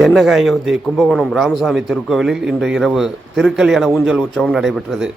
தென்னக அயோத்தி கும்பகோணம் ராமசாமி திருக்கோவிலில் இன்று இரவு திருக்கல்யாண ஊஞ்சல் உற்சவம் நடைபெற்றது.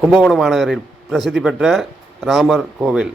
கும்பகோணம் மாநகரில் பிரசித்தி பெற்ற ராமர் கோவில்.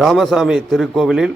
ராமசாமி திருக்கோவிலில்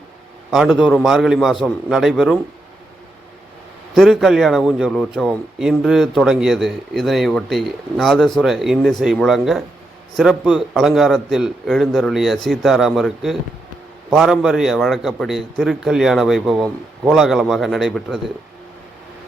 ஆண்டுதோறும் மார்கழி மாதம் நடைபெறும் திருக்கல்யாண ஊஞ்சல் உற்சவம் இன்று தொடங்கியது. இதனை ஒட்டி நாதசுர இன்னிசை முழங்க சிறப்பு அலங்காரத்தில் எழுந்தருளிய சீதாராமருக்கு பாரம்பரிய வழக்கப்படி திருக்கல்யாண வைபவம் கோலாகலமாக நடைபெற்றது.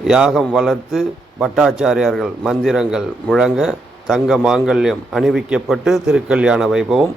யாகம் வளர்த்து பட்டாச்சாரியார்கள் மந்திரங்கள் முழங்க தங்க மாங்கல்யம் அணிவிக்கப்பட்டு திருக்கல்யாண வைபவம்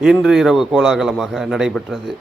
இன்று இரவு கோலாகலமாக நடைபெற்றது.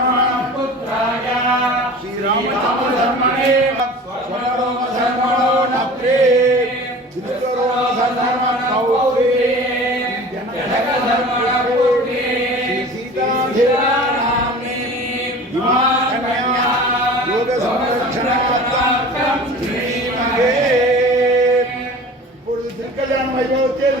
வைபவத்தில்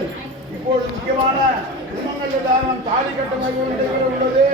இப்பொழுது முக்கியமான திருமங்கல்ய தானம் தாலி கட்டும் வைபவம் நடைபெற உள்ளது.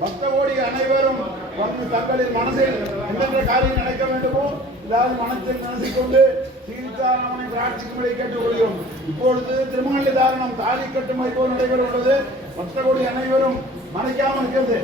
பக்த கோடி அனைவரும் வந்து தங்களின் மனதில் எந்தெந்த காரியம் நடக்க வேண்டுமோ இதாவது மனத்தில் நினைத்துக் கொண்டு சீதாராமனை பிரார்த்திக்கும்படி கேட்டுக்கொள்கிறோம். இப்பொழுது திருமணி தாரணம் தாலி கட்டும் வைபவம் நடைபெற உள்ளது பக்த கோடி அனைவரும் மறைக்காமல் இருக்கிறது.